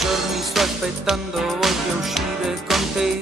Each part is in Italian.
Giorni sto aspettando, voglio uscire con te.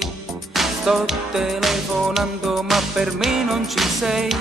Sto telefonando, ma per me non ci sei.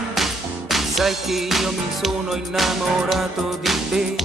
Sai che io mi sono innamorato di te.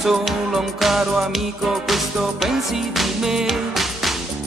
Solo un caro amico, questo pensi di me.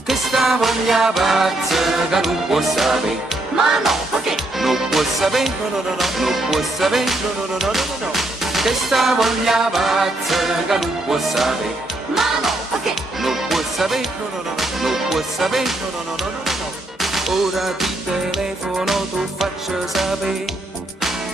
Che sta voglia pazza che non può sapere. Ma no, perché? Non può sapere, no, no, no, no, non può sapere, no, no, no, no, no, no. Che sta voglia pazza che non può sapere. Sapere, no, no, no, no, non può sapere, no, no, no, no, no, no. Ora ti telefono, tu faccio sapere.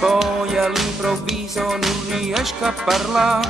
Poi all'improvviso non riesco a parlare.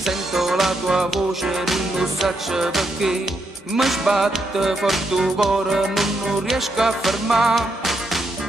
Sento la tua voce, non lo saccio perché. Mi sbatte forte il cuore, non, non riesco a fermare.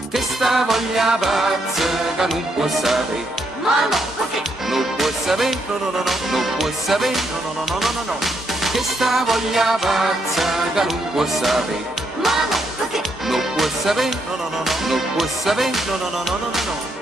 Che sta voglia pazza che non può sapere. Ma no, perché? Non può sapere, no, no, no, no, non può sapere, no, no, no, no, no, no, no. Che sta voglia pazza che non può sapere. Ma no, perché? Non può sapere, no, no, no, no, non può sapere, no, no, no, no, no, no, no.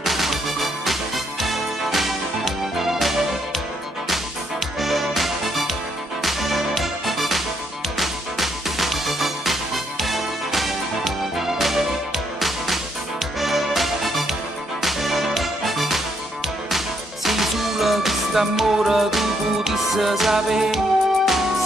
Si sulla quest'amore tu potessi sapere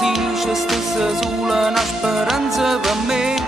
C'è stessa sola una speranza per me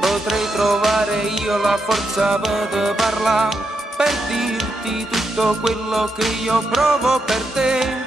Potrei trovare io la forza per parlare Per dirti tutto quello che io provo per te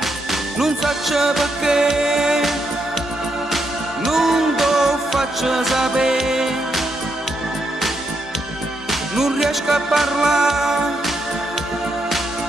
Non so perché Non lo faccio sapere Non riesco a parlare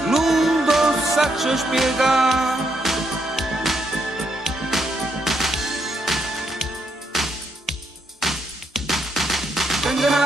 non lo saccio spiegare.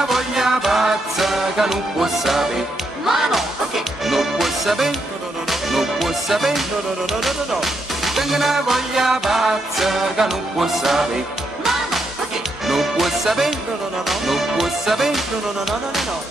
Una voglia pazza che non può sapere, Ma no, perché? non può sapere, no, no, no, no, non può sapere, no, no, no, no, no, no. Tengo una voglia pazza che non può sapere, Ma no, perché? non può sapere, no, no, no, no, non può sapere, no, no, no, no, no, no.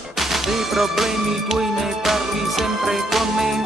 Dei problemi tuoi ne parli sempre con me,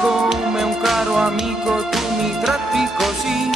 come un caro amico tu mi tratti così.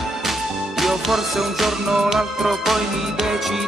Io forse un giorno o l'altro poi mi deciderò,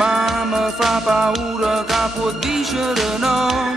ma mi fa paura che può dicere no,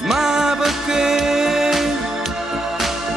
ma perché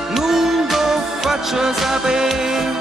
non lo faccio sapere,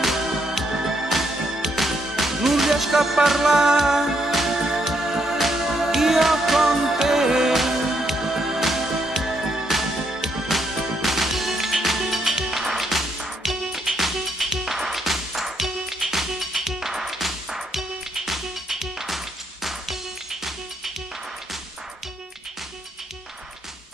non riesco a parlare, io con